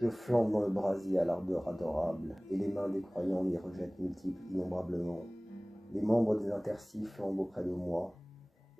Je flambe dans le brasier à l'ardeur adorable, et les mains des croyants m'y rejettent multiples innombrablement. Les membres des interstices flambent auprès de moi.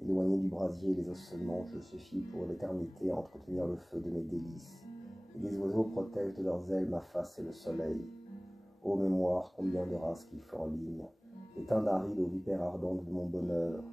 Éloigné du brasier les ossements, je suffis pour l'éternité à entretenir le feu de mes délices. Et les oiseaux protègent de leurs ailes ma face et le soleil. Ô mémoire, combien de races qui ligne, éteint d'aride aux vipères ardentes de mon bonheur.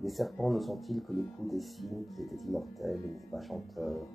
les serpents ne sont-ils que les coups des cygnes qui étaient immortels et n'étaient pas chanteurs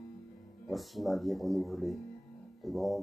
Voici ma vie renouvelée,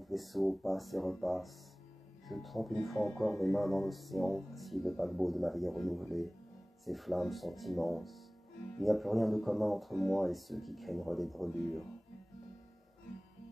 grands vaisseaux passent et repassent. Je trempe une fois encore mes mains dans l'océan, voici le paquebot de ma vie renouvelée. Ces flammes sont immenses. Il n'y a plus rien de commun entre moi et ceux qui craignent les brûlures.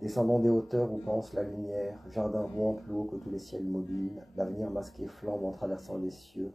Descendant des hauteurs où pense la lumière, jardin rouant plus haut que tous les ciels mobiles, l'avenir masqué flambe en traversant les cieux.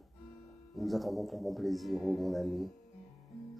Nous attendons ton bon plaisir, ô mon ami.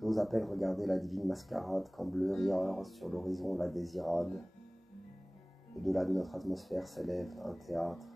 J'ose à peine regarder la divine mascarade quand bleu sur l'horizon la désirade. Au-delà de notre atmosphère s'élève un théâtre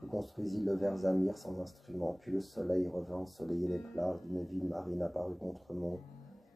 que construisit le vert Zamir sans instrument, puis le soleil revint ensoleiller les plages d'une ville marine apparue contre moi.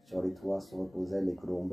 Sur les toits se reposaient les colombes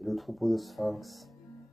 et le troupeau de sphinx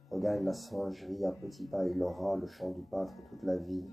regagne la singerie à petits pas et l'aura, le chant du pâtre toute la vie.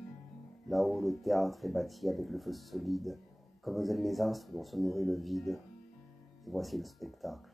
Là-haut, le théâtre est bâti avec le feu solide, comme les astres dont se nourrit le vide. Et voici le spectacle.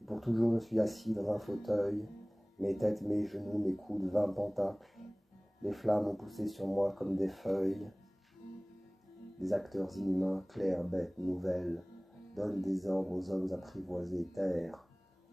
Et pour toujours, je suis assis dans un fauteuil, mes têtes, mes genoux, mes coudes, vingt pentacles. Les flammes ont poussé sur moi comme des feuilles. Des acteurs inhumains, clairs, bêtes, nouvelles, donnent des ordres aux hommes apprivoisés, terre,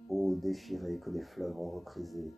eau déchirée que les fleuves ont reprisée.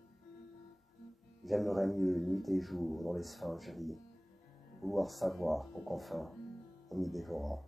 J'aimerais mieux nuit et jour dans les sphingeries, vouloir savoir pour qu'enfin on m'y dévorât.